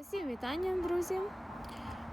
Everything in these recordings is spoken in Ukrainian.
Усім вітання, друзі!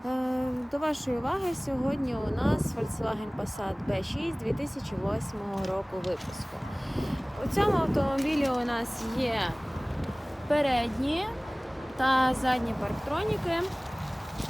Е, До вашої уваги сьогодні у нас Volkswagen Passat B6 2008 року випуску. У цьому автомобілі у нас є передні та задні парктроніки.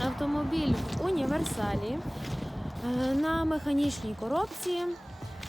Автомобіль в універсалі е, на механічній коробці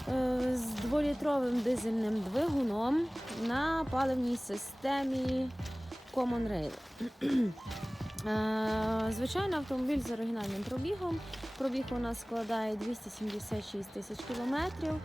е, з дволітровим дизельним двигуном на паливній системі Common Rail. Е, Звичайно, автомобіль з оригінальним пробігом. Пробіг у нас складає 276 тисяч кілометрів.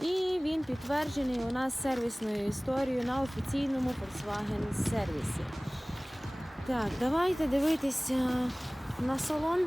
І він підтверджений у нас сервісною історією на офіційному Volkswagen сервісі. Так, давайте дивитися на салон.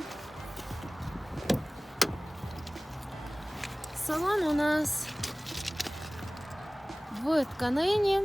Салон у нас в тканині,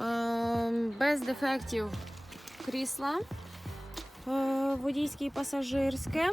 е, без дефектів крісла, е, водійське і пасажирське.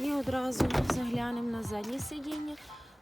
І одразу заглянемо на заднє сидіння.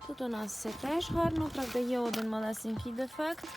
Тут у нас все теж гарно, правда, є один малесенький дефект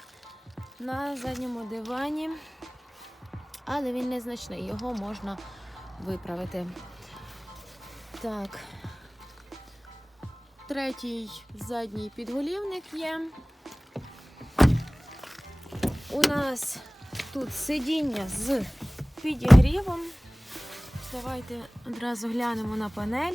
на задньому дивані, але він незначний, його можна виправити. Так. Третій задній підголівник є. У нас тут сидіння з підігрівом. Давайте одразу глянемо на панель.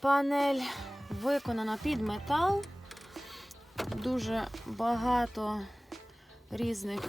Панель виконана під метал. Дуже багато різних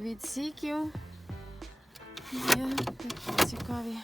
відсіків. Є такі цікаві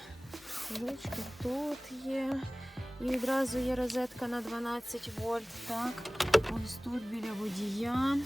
ручки. Тут є. І відразу є розетка на 12 вольт. Так, ось тут біля водія.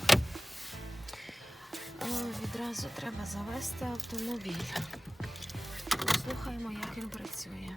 Відразу треба завести автомобіль. Послухаємо, як він працює.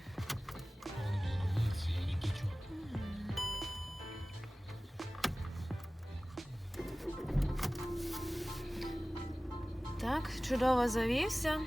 Так, чудово завівся.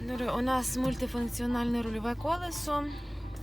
Ну, У нас мультифункціональне рульове колесо.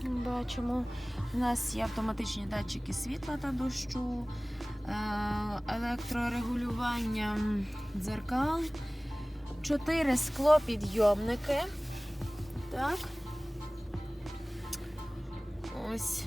Бачимо, у нас є автоматичні датчики світла та дощу, електрорегулювання дзеркал, чотири склопідйомники. Так. Ось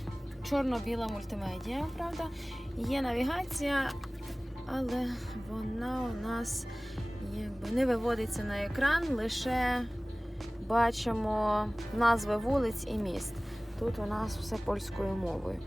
чорно-біла мультимедіа, правда. Є навігація, але вона у нас якби не виводиться на екран, лише бачимо назви вулиць і міст. Тут у нас все польською мовою.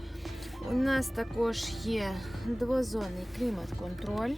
У нас також є двозонний клімат-контроль.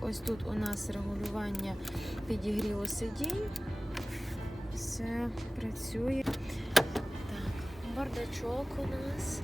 Ось тут у нас регулювання підігріву сидінь. Все працює. Так, бардачок у нас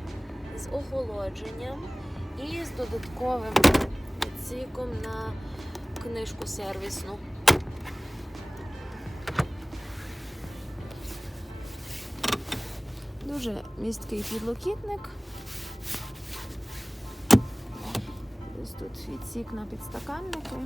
з охолодженням і з додатковим відсіком на книжку сервісну. Дуже місткий підлокітник. Ось тут відсік на підстаканники.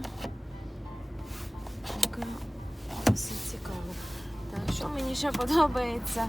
Таке все цікаво. Так, що мені ще подобається?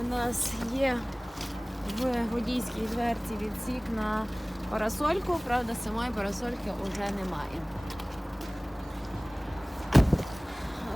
У нас є в водійській дверці відсік на парасольку, правда, самої парасольки вже немає.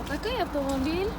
Такий автомобіль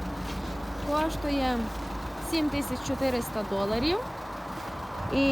коштує 7400 доларів. І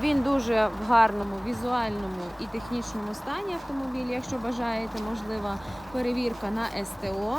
він дуже в гарному візуальному і технічному стані автомобіль. Якщо бажаєте, можлива перевірка на СТО.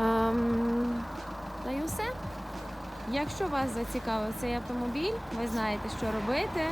Ем, та й усе. Якщо вас зацікавив цей автомобіль, ви знаєте, що робити.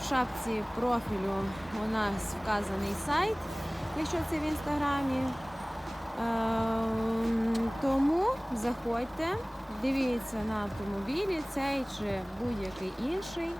В шапці профілю у нас вказаний сайт, якщо це в інстаграмі. Ем, Тому заходьте, дивіться на автомобілі, цей чи будь-який інший.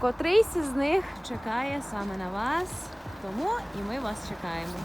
Котрийсь з них чекає саме на вас, тому і ми вас чекаємо.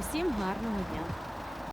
Усім гарного дня!